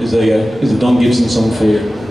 is a uh, is a Don Gibson song for you.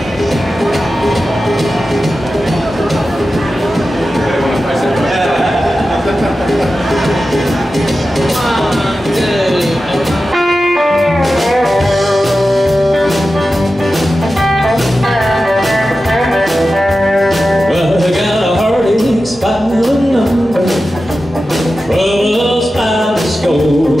Troubles by the score.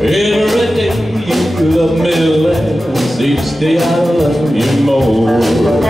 Every day you love me less, each day I love you more. Well,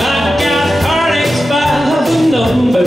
I got heartaches by the number,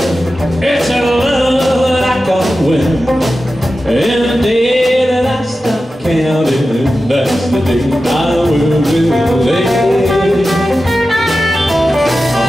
it's a love that I can't win. And the day that I stop counting, that's the day I will believe.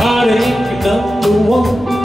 Heartache number one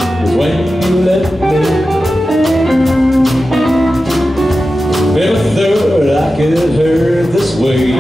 could hurt this way.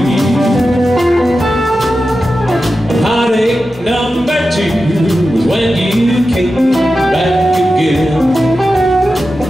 Heartache number two was when you came back again.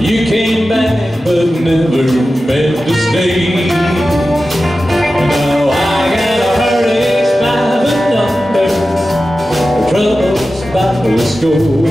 You came back but never meant to stay. Now I got a heartache by the number troubles by the score.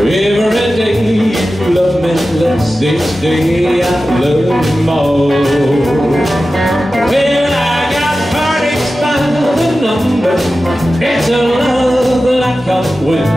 Every day you love me less, each day I love you more. Well, I got heartaches by the number, it's a love that I can't win.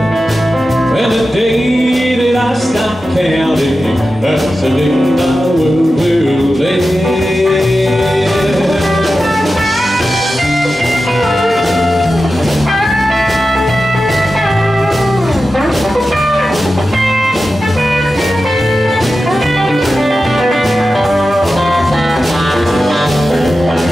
And the day that I stop counting, that's the day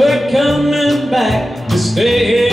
were coming back to stay.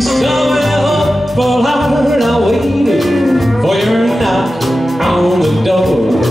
So with hopeful heart I waited for your knock on the door.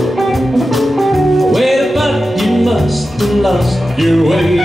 Waited, but you must have lost your way.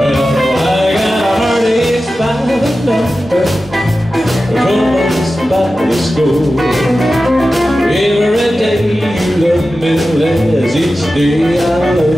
Well, I got heartaches by the number comes by the score. Every day you love me less, each day I love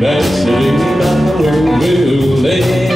my world will end.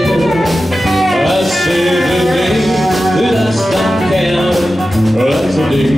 I said the day that I stop counting, that's the day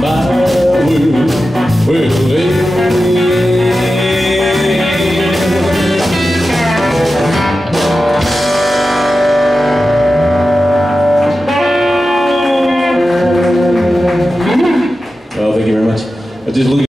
my world will end. Well, thank you very much. I just look